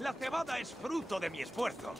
La cebada es fruto de mi esfuerzo.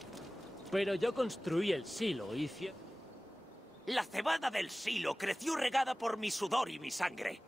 Pero yo construí el silo y... La cebada del silo creció regada por mi sudor y mi sangre.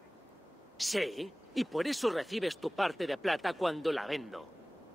Sí, y por eso recibes tu parte de plata cuando la vendo.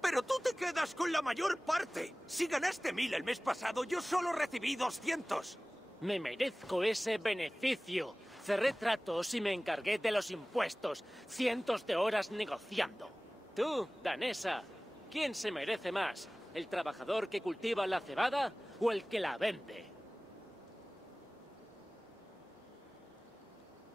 Pero tú te quedas con la mayor parte. Si ganaste mil el mes pasado, yo solo recibí 200. Me merezco ese beneficio. Cerré tratos y me encargué de los impuestos. Cientos de horas negociando. Tú, danesa, ¿quién se merece más? ¿El trabajador que cultiva la cebada o el que la vende?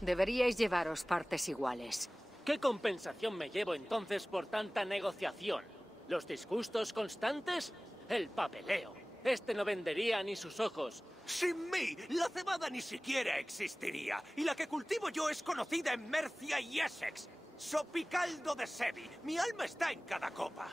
Deberíais llevaros partes iguales. ¿Qué compensación me llevo entonces por tanta negociación? ¿Los disgustos constantes? El papeleo. Este no vendería ni sus ojos. Sin mí, la cebada ni siquiera existiría. Y la que cultivo yo es conocida en Mercia y Essex. Sopicaldo de Sevi. Mi alma está en cada copa.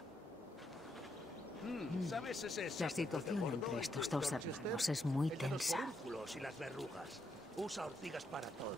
¿Sabes ese La situación entre en estos dos hermanos es muy los tensa. forúnculos y las verrugas. Usa ortigas para todo.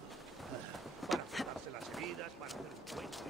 Para cerrarse las heridas, para hacer puentes.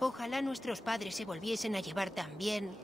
Ojalá nuestros padres se volviesen a llevar tan bien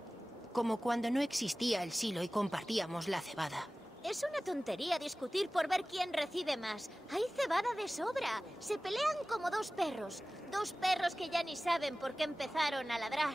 como cuando no existía el silo y compartíamos la cebada. Es una tontería discutir por ver quién recibe más. Hay cebada de sobra. Se pelean como dos perros. Dos perros que ya ni saben por qué empezaron a ladrar.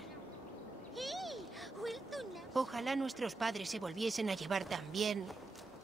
Ojalá nuestros padres se volviesen a llevar tan bien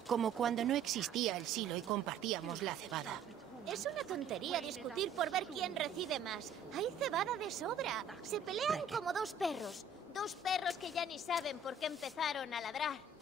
como cuando no existía el silo y compartíamos la cebada. Es una tontería discutir por ver quién recibe más. Hay cebada de sobra. Se pelean como dos perros. Dos perros que ya ni saben por qué empezaron a ladrar.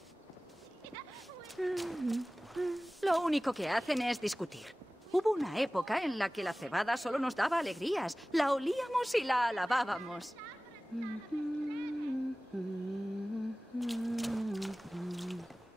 Lo único que hacen es discutir. Hubo una época en la que la cebada solo nos daba alegrías. La olíamos y la alabábamos.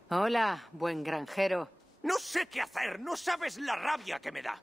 Hola, buen granjero. No sé qué hacer. No sabes la rabia que me da.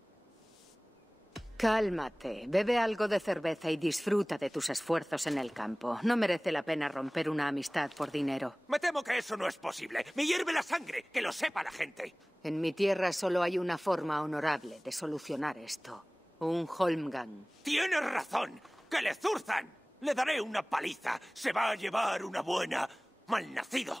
Cálmate, bebe algo de cerveza y disfruta de tus esfuerzos en el campo. No merece la pena romper una amistad por dinero. Me temo que eso no es posible. Me hierve la sangre. Que lo sepa la gente. En mi tierra solo hay una forma honorable de solucionar esto. Un Holmgang. Tienes razón. Que le zurzan. Le daré una paliza. Se va a llevar una buena. Malnacido.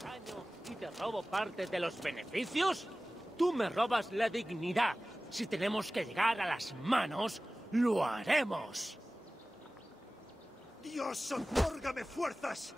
Engaño y te robo parte de los beneficios? Tú me robas la dignidad. Si tenemos que llegar a las manos, lo haremos. Dios, otórgame fuerzas.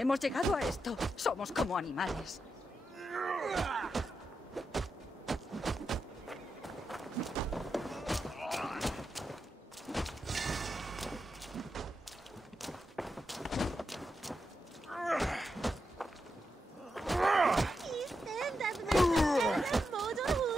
Hemos llegado a esto? Somos como animales.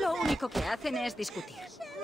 Lo único que hacen es discutir.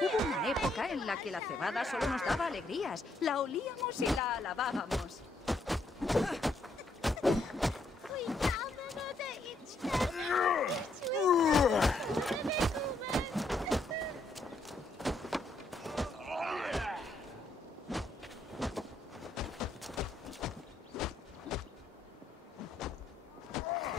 Hubo una época en la que la cebada solo nos daba alegrías. La olíamos y la alabábamos.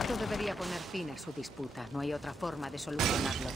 Esto debería poner fin a su disputa. No hay otra forma de solucionarlo.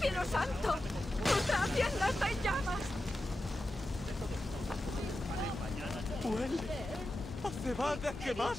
¡Cielo santo! ¡Nuestra hacienda está en llamas! ¡La cebada quemada!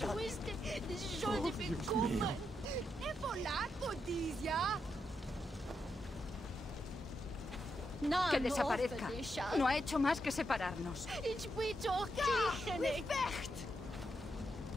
Que desaparezca. No ha hecho más que separarnos.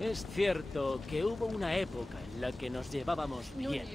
Es cierto que hubo una época en la que nos llevábamos bien.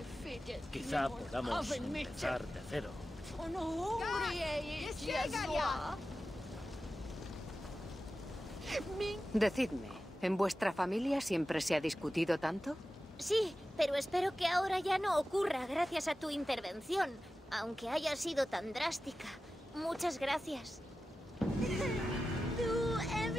Quizá podamos empezar de cero. Decidme, ¿en vuestra familia siempre se ha discutido tanto? Sí, pero espero que ahora ya no ocurra gracias a tu intervención, aunque haya sido tan drástica. Muchas gracias.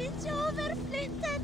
mich overflitten.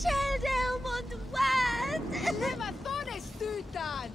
Child Elmond, what? Never thought a student.